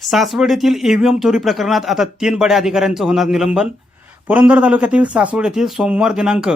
सासवड येथील ईव्हीएम चोरी प्रकरणात आता तीन बड्या अधिकाऱ्यांचं होणार निलंबन. पुरंदर तालुक्यातील सासवड येथील सोमवार दिनांक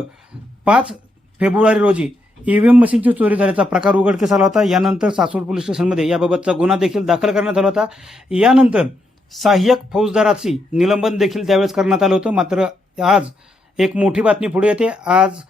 पाच फेब्रुवारी रोजी ईव्हीएम मशीनची चोरी झाल्याचा प्रकार उघडकीस आला होता. यानंतर सासवड पोलीस स्टेशनमध्ये याबाबतचा गुन्हा देखील दाखल करण्यात आला होता. यानंतर सहाय्यक फौजदाराची निलंबन देखील त्यावेळेस करण्यात आलं होतं. मात्र आज एक मोठी बातमी पुढे येते. आज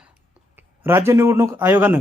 राज्य निवडणूक आयोगानं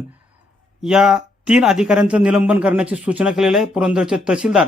या तीन अधिकाऱ्यांचं निलंबन करण्याची सूचना केलेली आहे. पुरंदरचे तहसीलदार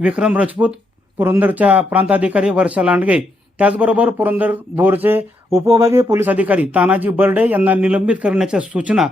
विक्रम राजपूत पुरंदरच्या प्रांताधिकारी वर्षा लांडगे त्याचबरोबर पुरंदर भोरचे उपविभागीय पोलीस अधिकारी तानाजी बर्डे यांना निलंबित करण्याच्या सूचना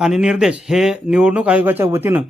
आणि निर्देश हे निवडणूक आयोगाच्या वतीनं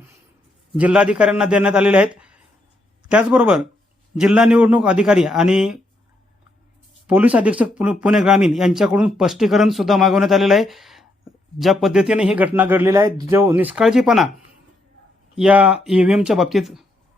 जिल्हाधिकाऱ्यांना देण्यात आलेले आहेत. त्याचबरोबर जिल्हा निवडणूक अधिकारी आणि पोलीस अधीक्षक पुणे पुणे ग्रामीण यांच्याकडून स्पष्टीकरण सुद्धा मागवण्यात आलेलं आहे. ज्या पद्धतीने ही घटना घडलेली आहे जो निष्काळजीपणा या ई व्ही एमच्या बाबतीत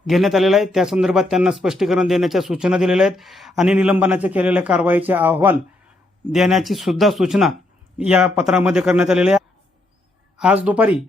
घेण्यात आलेला आहे. त्या संदर्भात त्यांना स्पष्टीकरण देण्याच्या सूचना दिलेल्या आहेत आणि निलंबनाचे केलेल्या कारवाईचे अहवाल देण्याची सुद्धा सूचना या पत्रामध्ये करण्यात आलेली आहे. आज दुपारी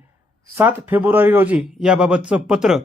सात फेब्रुवारी रोजी याबाबतचं पत्र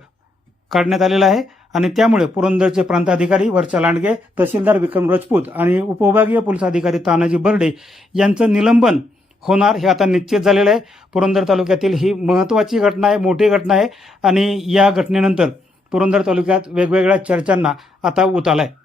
काढण्यात आलेलं आहे आणि त्यामुळे पुरंदरचे प्रांताधिकारी वर्षा लांडगे तहसीलदार विक्रम राजपूत आणि उपविभागीय पोलीस अधिकारी तानाजी बर्डे यांचं निलंबन होणार हे आता निश्चित झालेलं आहे. पुरंदर तालुक्यातील ही महत्त्वाची घटना आहे मोठी घटना आहे आणि या घटनेनंतर पुरंदर तालुक्यात वेगवेगळ्या चर्चांना आता उत आला आहे